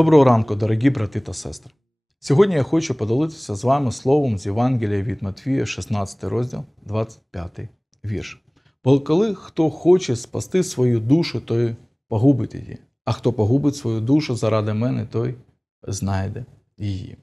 Доброго ранку, дорогі брати та сестри. Сьогодні я хочу поділитися з вами словом з Євангелія від Матвія, 16 розділ, 25 вірш. Бо коли хто хоче спасти свою душу, той погубить її, а хто погубить свою душу заради мене, той знайде її.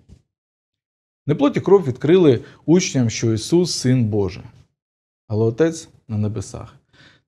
Неплоті кров відкрили учням, що Ісус Син Божий, але Отець на небесах.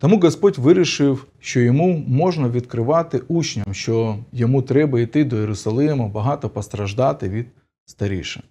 Тому Господь вирішив, що йому можна відкривати учням, що йому треба йти до Єрусалима, багато постраждати від старішин,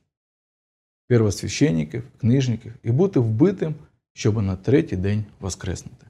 первосвященників, книжників і бути вбитим, щоб на третій день воскреснути.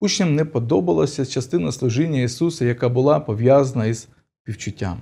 Учням не подобалася частина служіння Ісуса, яка була пов'язана із півчуттям.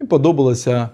Їм подобалося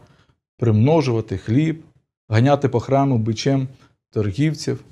примножувати хліб, ганяти по храму бичем торгівців,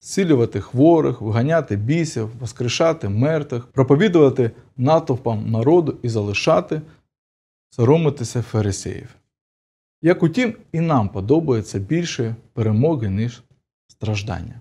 зцілювати хворих, виганяти бісів, воскрешати мертвих, проповідувати натовпам народу і залишати, соромитися фарисеїв. Як утім, і нам подобається більше перемоги, ніж страждання.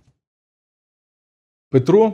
Петро,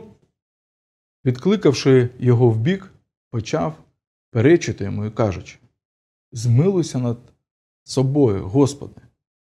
відкликавши його вбік, почав перечити йому і кажучи: Змилуйся над собою, Господи,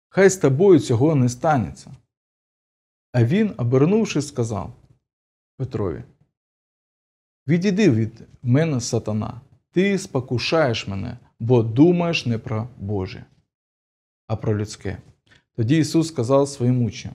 хай з тобою цього не станеться. А він, обернувшись, сказав Петрові: Відійди від мене, сатана, ти спокушаєш мене, бо думаєш не про Боже, а про людське. Тоді Ісус сказав своїм учням: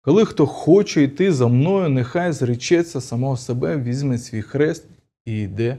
Коли хто хоче йти за мною, нехай зречеться самого себе, візьме свій хрест і йде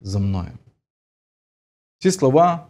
за мною. Ці слова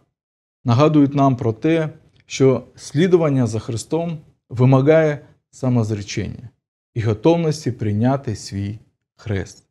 нагадують нам про те, що слідування за Христом вимагає самозречення і готовності прийняти свій хрест.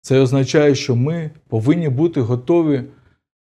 Це означає, що ми повинні бути готові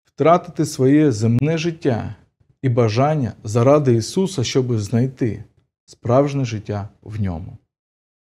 втратити своє земне життя і бажання заради Ісуса, щоб знайти справжнє життя в ньому.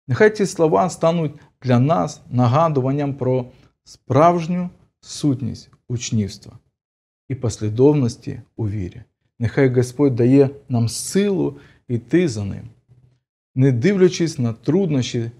Нехай ці слова стануть для нас нагадуванням про справжню сутність учнівства і послідовності у вірі. Нехай Господь дає нам силу йти за ним не дивлячись на труднощі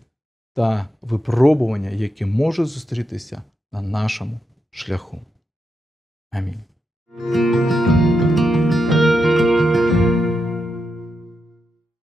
та випробування, які можуть зустрітися на нашому шляху. Амінь.